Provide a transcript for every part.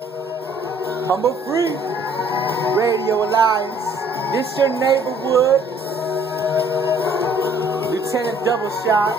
Humble Free Radio Alliance. This your neighborhood. Lieutenant DoubleShott.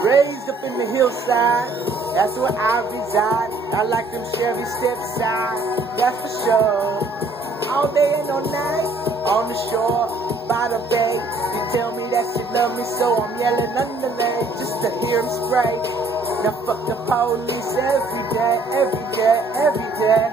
Raised up in the hillside. That's where I reside. I like them Chevy stepside. That's for sure. All day and all night. On the shore. By the bay. You tell me that she love me so I'm yelling underlay. Just to hear him spray. Now fuck the police every day, every day, every day.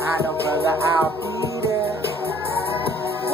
I know, brother, I'll be there.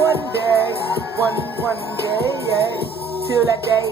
One day, one, one day, yeah. Till that day,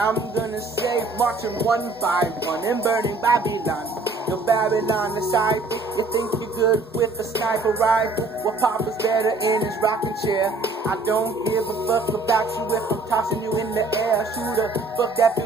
I'm gonna say, marching one by one and burning Babylon. The Babylon disciple, you think you're good with a sniper rifle? Well, Papa's better in his rocking chair. I don't give a fuck about you if I'm tossing you in the air. Shooter, fuck that beware.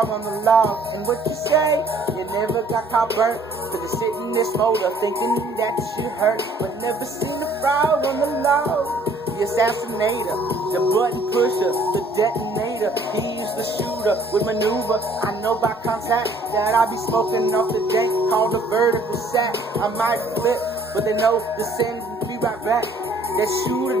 On the log. And what you say? You never got caught burnt. Cause you sit in this motor thinking that you hurt. But never seen a frog on the log. The assassinator, the button pusher, the detonator. He's the shooter with maneuver. I know by contact that I be smoking off the dank called the vertical sack. I might flip, but they know the same be right back. That shooter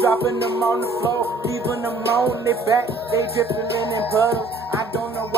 dropping them on the floor, leaving them on their back. They dripping in puddles.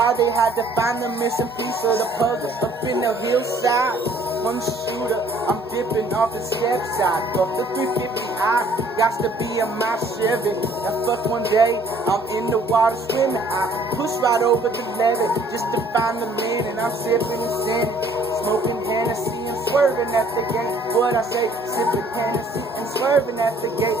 Why they had to find the missing piece of the puzzle up in the hillside. One shooter, I'm dipping off the step side. Off the 350 high, got to be a my Chevy. Now fuck one day, I'm in the water swimming. I push right over the levee just to find the man, and I'm sipping and sinning, smoking Hennessy and swerving at the gate. What I say, sipping Hennessy and swerving at the gate.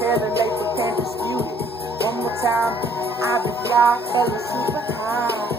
Hella late, but can't dispute it. One more time, I be fly, hella super high.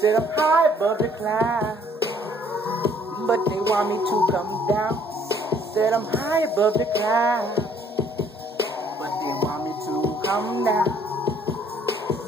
Said I'm high above the clouds but they want me to come down. Said I'm high above the clouds, but they want me to come down.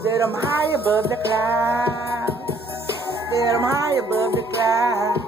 Said I'm high above the clouds. Said I'm high above the clouds.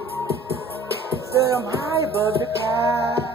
Said I'm high above the clouds.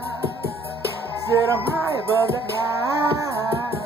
Said I'm high above the clouds.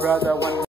Brother, one